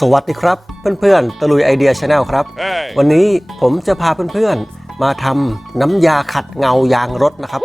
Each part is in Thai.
สวัสดีครับ เพื่อนๆตะลุยไอเดียชาแนลครับ Hey. วันนี้ผมจะพาเพื่อนๆ มาทำน้ำยาขัดเงายางรถนะครับ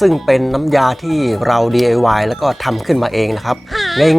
ซึ่งเป็นน้ำยาที่เรา DIY แล้วก็ทำขึ้นมาเองนะครับ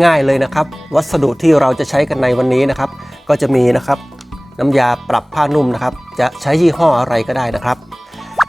ง่ายๆเลยนะครับ วัสดุที่เราจะใช้กันในวันนี้นะครับ ก็จะมีนะครับ น้ำยาปรับผ้านุ่มนะครับ จะใช้ยี่ห้ออะไรก็ได้นะครับ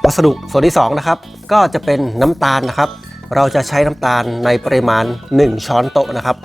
วัสดุส่วนที่สองนะครับก็จะเป็นน้ำตาลนะครับ เราจะใช้น้ำตาลในปริมาณ 1 ช้อนโต๊ะนะครับ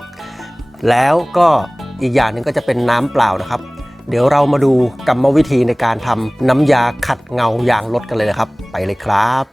แล้วก็ อีกอย่างหนึ่งก็จะเป็นน้ำเปล่านะครับ เดี๋ยวเรามาดูกรรมวิธีในการทำน้ำยาขัดเงายางรถกันเลยนะครับ ไปเลยครับ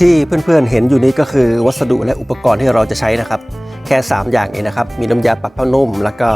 ที่เพื่อนๆเห็นอยู่นี้ก็คือวัสดุและอุปกรณ์ที่เราจะใช้นะครับ แค่ 3 อย่างเองนะครับ มีน้ำยาปรับผ้านุ่ม แล้วก็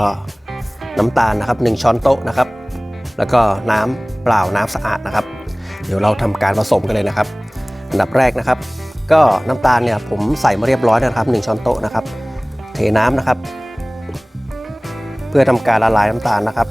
น้ำตาลนะครับ 1 ช้อนโต๊ะนะครับ แล้วก็น้ำเปล่าน้ำสะอาดนะครับ เดี๋ยวเราทำการผสมกันเลยนะครับ อันดับแรกนะครับ ก็น้ำตาลเนี่ยผมใส่มาเรียบร้อยนะครับ 1 ช้อนโต๊ะนะครับ เทน้ำนะครับ เพื่อทำการละลายน้ำตาลนะครับ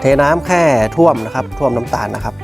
เทน้ำแค่ท่วมนะครับ ท่วมน้ำตาลนะครับ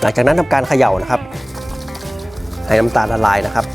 หลังจากนั้นทำการเขย่านะครับ ให้น้ำตาลละลายนะครับ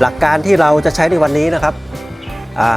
หลักการที่เราจะใช้ในวันนี้นะครับ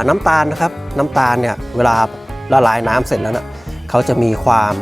น้ำตาลนะครับ น้ำตาลเนี่ยเวลาละลายน้ำเสร็จแล้วนะเขาจะมีความ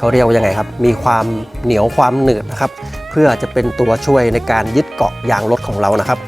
เขาเรียกว่ายังไงครับ มีความเหนียวความหนืดนะครับ เพื่อจะเป็นตัวช่วยในการยึดเกาะยางรถของเรานะครับ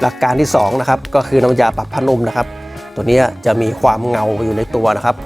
หลักการที่สองนะครับก็คือน้ำยาปรับผ้านุ่มนะครับ ตัวนี้จะมีความเงาอยู่ในตัวนะครับ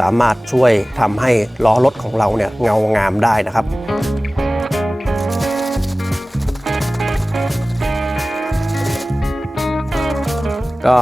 สามารถช่วยทำให้ล้อรถของเราเนี่ยเงางามได้นะครับก็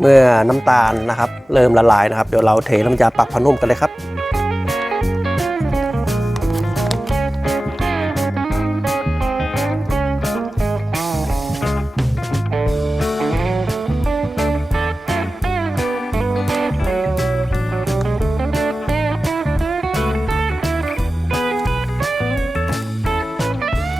เมื่อน้ำตาลนะครับ เริ่มละลายนะครับเดี๋ยวเราเทน้ำยาปรับผ้านุ่มกันเลยครับ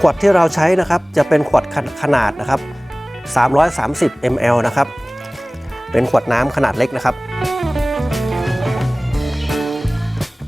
ขวดที่เราใช้นะครับจะเป็นขวดขนาดนะครับ 330 ml นะครับ เป็นขวดน้ำขนาดเล็กนะครับ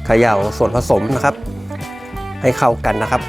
เขย่าส่วนผสมนะครับ ให้เข้ากันนะครับ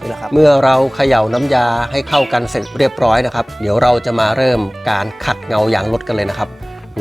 นี่นะครับ เมื่อเราเขย่าน้ำยาให้เข้ากันเสร็จเรียบร้อยนะครับ เดี๋ยวเราจะมาเริ่มการขัดเงายางรถกันเลยนะครับ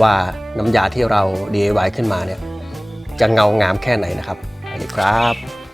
ว่าน้ำยาที่เรา DIY ขึ้นมาเนี่ยจะเงางามแค่ไหนนะครับไปเลยครับ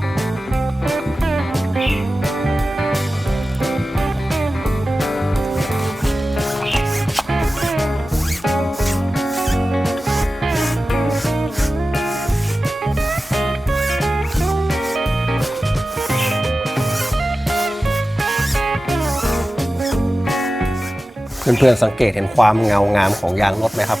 เพื่อนๆสังเกตเห็นความเงางามของยางรถไหมครับ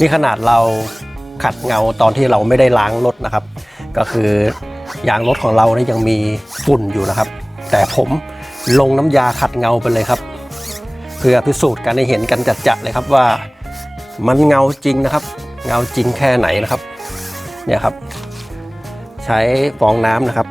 นี่ขนาดเราขัดเงาตอนที่เราไม่ได้ล้างรถนะครับ ก็คือยางรถของเราเนี่ยยังมีฝุ่นอยู่นะครับ แต่ผมลงน้ำยาขัดเงาไปเลยครับ เพื่อพิสูจน์กันให้เห็นกันจัดๆเลยครับว่ามันเงาจริงนะครับ เงาจริงแค่ไหนนะครับเนี่ยครับ ใช้ฟองน้ำนะครับ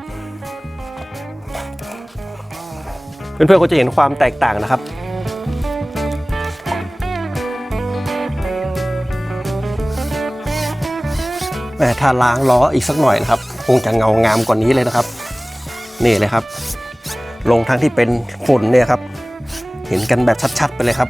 เพื่อนๆก็จะเห็นความแตกต่างนะครับ ถ้าล้างล้ออีกสักหน่อยนะครับ คงจะเงางามกว่านี้เลยนะครับ นี่เลยครับ ลงทั้งที่เป็นฝุ่นเนี่ยครับ เห็นกันแบบชัดๆไปเลยครับ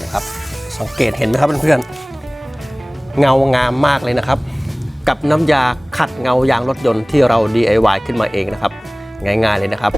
นี่ครับ สังเกตเห็นไหมครับเพื่อนๆเงางามมากเลยนะครับ กับน้ำยาขัดเงายางรถยนต์ที่เรา DIY ขึ้นมาเองนะครับ ง่ายๆเลยนะครับ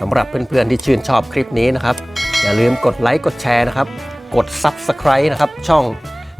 สำหรับเพื่อนๆที่ชื่นชอบคลิปนี้นะครับ อย่าลืมกดไลค์กดแชร์นะครับ กด Subscribe นะครับ ช่อง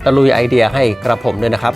ตะลุยไอเดียให้กระผมด้วยนะครับ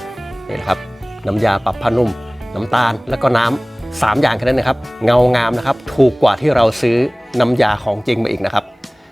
นี่นะครับน้ำยาปรับผ้านุ่ม น้ำตาลแล้วก็น้ำสามอย่างแค่นั้นนะครับ เงางามนะครับ ถูกกว่าที่เราซื้อน้ำยาของจริงมาอีกนะครับ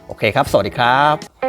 โอเคครับ สวัสดีครับ